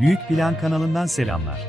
Büyük Plan kanalından selamlar.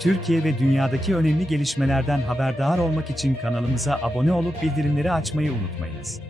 Türkiye ve dünyadaki önemli gelişmelerden haberdar olmak için kanalımıza abone olup bildirimleri açmayı unutmayınız.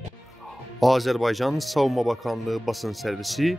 Azerbaycan Savunma Bakanlığı basın servisi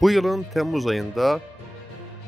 bu yılın Temmuz ayında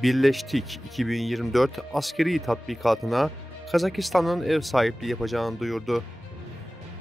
Birleştik 2024 askeri tatbikatına Kazakistan'ın ev sahipliği yapacağını duyurdu.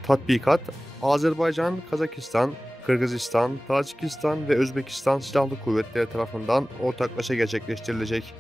Tatbikat, Azerbaycan, Kazakistan, Kırgızistan, Tacikistan ve Özbekistan Silahlı Kuvvetleri tarafından ortaklaşa gerçekleştirilecek.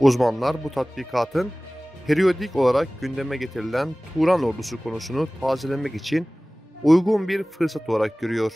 Uzmanlar bu tatbikatın periyodik olarak gündeme getirilen Turan ordusu konusunu tazelemek için uygun bir fırsat olarak görüyor.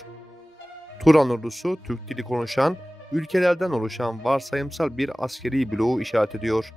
Turan ordusu Türk dili konuşan ülkelerden oluşan varsayımsal bir askeri bloğu işaret ediyor.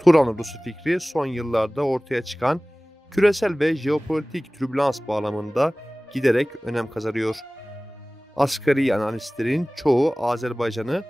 Turan ordusu fikri son yıllarda ortaya çıkan küresel ve jeopolitik türbülans bağlamında giderek önem kazanıyor. Asgari analistlerin çoğu Azerbaycan'ı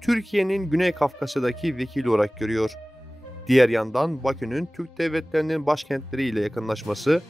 Türkiye'nin Güney Kafkasya'daki vekili olarak görüyor. Diğer yandan Bakü'nün Türk devletlerinin başkentleriyle yakınlaşması,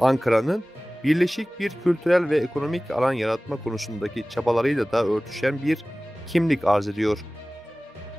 Ankara'nın birleşik bir kültürel ve ekonomik alan yaratma konusundaki çabalarıyla da örtüşen bir kimlik arz ediyor.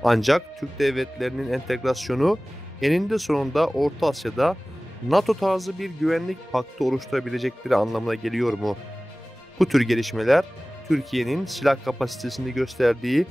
Ancak Türk devletlerinin entegrasyonu eninde sonunda Orta Asya'da NATO tarzı bir güvenlik paktı oluşturabilecekleri anlamına geliyor mu? Bu tür gelişmeler Türkiye'nin silah kapasitesini gösterdiği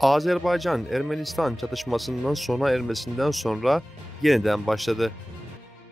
Azerbaycan-Ermenistan çatışmasından sona ermesinden sonra yeniden başladı.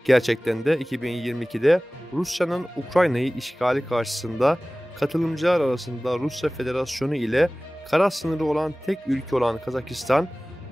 Gerçekten de 2022'de Rusya'nın Ukrayna'yı işgali karşısında katılımcılar arasında Rusya Federasyonu ile kara sınırı olan tek ülke olan Kazakistan,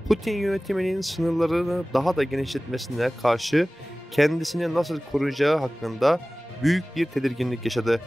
Putin yönetiminin sınırlarını daha da genişletmesine karşı kendisini nasıl koruyacağı hakkında büyük bir tedirginlik yaşadı.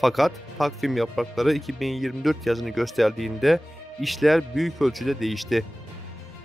Fakat takvim yaprakları 2024 yazını gösterdiğinde işler büyük ölçüde değişti.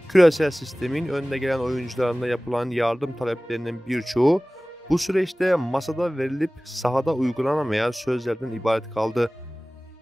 Küresel sistemin önde gelen oyuncularına yapılan yardım taleplerinin birçoğu bu süreçte masada verilip sahada uygulanamayan sözlerden ibaret kaldı.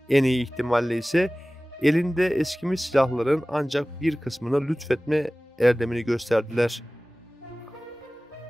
En iyi ihtimalle ise elinde eskimiş silahların ancak bir kısmını lütfetme erdemini gösterdiler.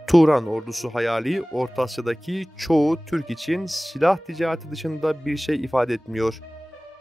Turan ordusu hayali Orta Asya'daki çoğu Türk için silah ticareti dışında bir şey ifade etmiyor.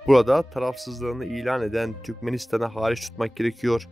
Burada tarafsızlığını ilan eden Türkmenistan'a hariç tutmak gerekiyor.